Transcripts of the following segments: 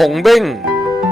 คงเบ้ง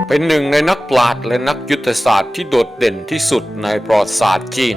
เป็นหนึ่งในนักปราชญ์และนักยุทธศาสตร์ที่โดดเด่นที่สุดในประวัติศาสตร์จีน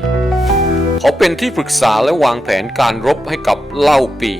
เขาเป็นที่ปรึกษาและวางแผนการรบให้กับเล่าปี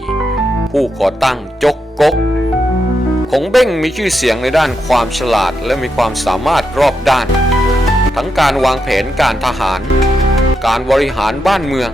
ผู้ก่อตั้งจกกกคงเบ้งมีชื่อเสียงในด้านความฉลาดและมีความสามารถรอบด้าน ทั้งการวางแผนการทหาร การบริหารบ้านเมือง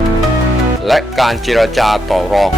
และการเจรจาต่อรอง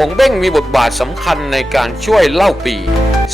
คงเบ้งมีบทบาทสำคัญในการช่วยเล่าปี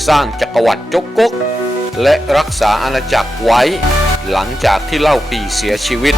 สร้างจักรวรรดิจกกก และรักษาอาณาจักรไว้ หลังจากที่เล่าปีเสียชีวิต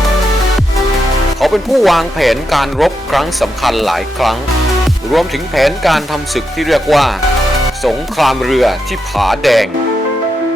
เขาเป็นผู้วางแผนการรบครั้งสำคัญหลายครั้ง รวมถึงแผนการทำศึกที่เรียกว่า สงครามเรือที่ผาแดง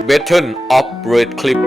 Battle of Red Cliff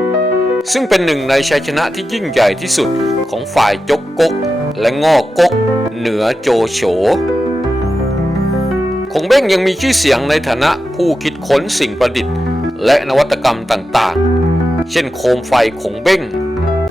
ซึ่งเป็นหนึ่งในชัยชนะที่ยิ่งใหญ่ที่สุดของฝ่ายจกกก และงอกก เหนือโจโฉ คงเบ้งยังมีชื่อเสียงในฐานะผู้คิดค้นสิ่งประดิษฐ์ และนวัตกรรมต่างๆ เช่นโคมไฟคงเบ้ง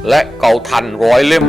และเกาทันร้อยเล่ม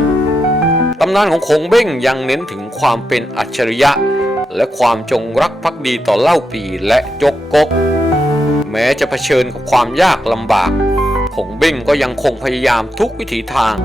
ตำนานของคงเบ้งยังเน้นถึงความเป็นอัจฉริยะ และความจงรักภักดีต่อเล่าปีและจกกก แม้จะเผชิญกับความยากลำบากคงเบ้งก็ยังคงพยายามทุกวิถีทาง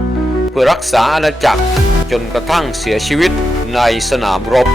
เพื่อรักษาอาณาจักรจนกระทั่งเสียชีวิตในสนามรบ